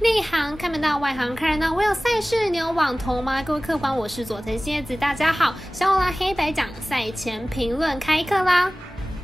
内行看门道，外行看热闹。我有赛事，你有网投吗？各位客官，我是佐藤蝎子，大家好。小欧拉黑白讲赛前评论开课啦！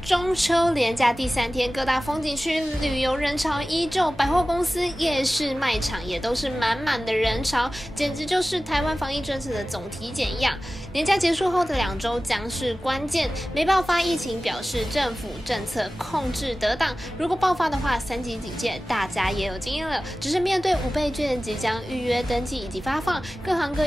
中秋连假第三天，各大风景区旅游人潮依旧，百货公司、夜市、卖场也都是满满的人潮，简直就是台湾防疫政策的总体检一样。年假结束后的两周将是关键，没爆发疫情表示政府政策控制得当。如果爆发的话，三级警戒大家也有经验了。只是面对五倍券即将预约登记以及发放，各行各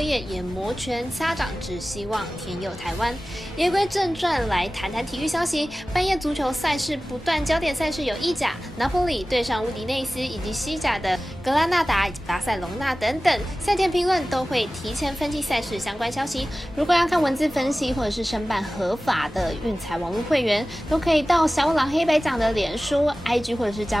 业也摩拳擦掌，只希望天佑台湾。言归正传，来谈谈体育消息。夜足球赛事不断，焦点赛事有意甲，拿破里对上乌迪内斯，以及西甲的格拉纳达以及巴塞隆纳等等。赛前评论都会提前分析赛事相关消息。如果要看文字分析或者是申办合法的运彩网络会员，都可以到小五郎黑白奖的脸书、IG 或者是加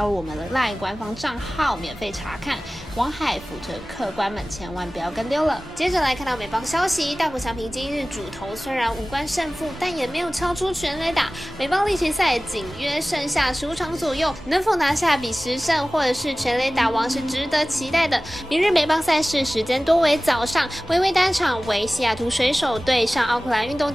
入我们的 LINE 官方账号免费查看。王海辅着客官们千万不要跟丢了。接着来看到美邦消息，大谷翔平今日主投虽然无关胜负，但也没有超出全垒打。美邦例行赛。仅约剩下十五场左右，能否拿下比十胜或者是全垒打王是值得期待的。明日美邦赛事时间多为早上，微微单场为西雅图水手对上奥克兰运动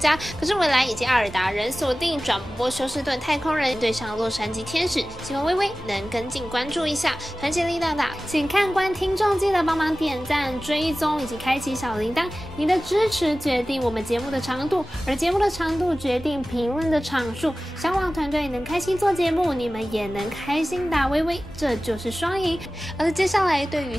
家。可是未来以及阿尔达人锁定转播休斯顿太空人对上洛杉矶天使，希望微微能跟进关注一下，团结力大大，请看官听众记得帮忙点赞、追踪以及开启小铃铛。你的支持决定我们节目的长度，而节目的长度决定评论的场数。希望团队能开心做节目，你们也能开心打微微，这就是双赢。而接下来对于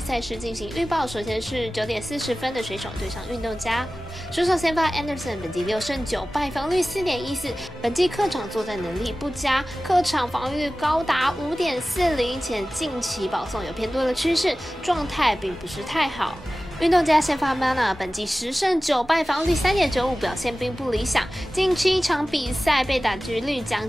赛事进行预报，首先是九点四十分的水手对上运动家。水手先发 Anderson 本季六胜九败，防率四点一四，本季客场作战能力不佳，客场防御率高达五点四零，且近期保送有偏多的趋势，状态并不是太好。运动家先发 Mana，本季十胜九败，防御率三点九五，表现并不理想。近期一场比赛被打局率将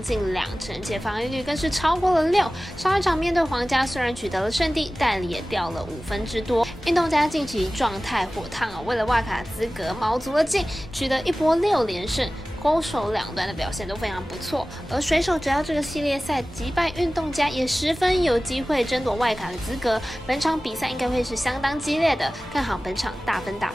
近两成，且防御率更是超过了六。上一场面对皇家，虽然取得了胜利，但也掉了五分之多。运动家近期状态火烫啊，为了外卡资格，卯足了劲，取得一波六连胜。攻守两端的表现都非常不错，而水手只要这个系列赛击败运动家，也十分有机会争夺外卡的资格。本场比赛应该会是相当激烈的，看好本场大分打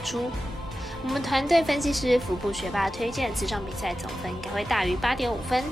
出。我们团队分析师福布学霸推荐，此场比赛总分应该会大于八点五分。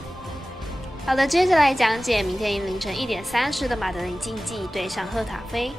好的，接着来讲解明天凌晨一点三十的马德里竞技对上赫塔菲。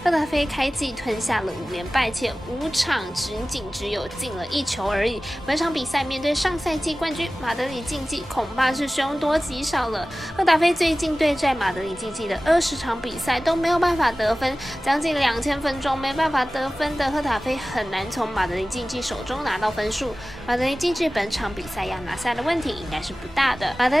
赫塔菲开季吞下了五连败，且五场仅仅只有进了一球而已。本场比赛面对上赛季冠军马德里竞技，恐怕是凶多吉少了。赫塔菲最近对战马德里竞技的二十场比赛都没有办法得分，将近两千分钟没办法得分的赫塔菲很难从马德里竞技手中拿到分数。马德里竞技本场比赛要拿下的问题应该是不大的。马德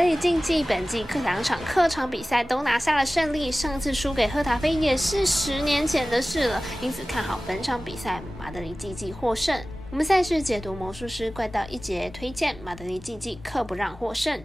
里竞技本季客两场客场比赛都拿下了胜利，上次输给赫塔菲也是十年。前的是了，因此看好本场比赛马德里竞技获胜。我们赛事解读魔术师怪盗一杰推荐马德里竞技客不让获胜。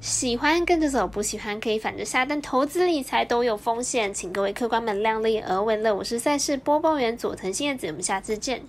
喜欢跟着走，不喜欢可以反着下，但投资理财都有风险，请各位客官们量力而为。乐，我是赛事播报员佐藤新叶子，我们下次见。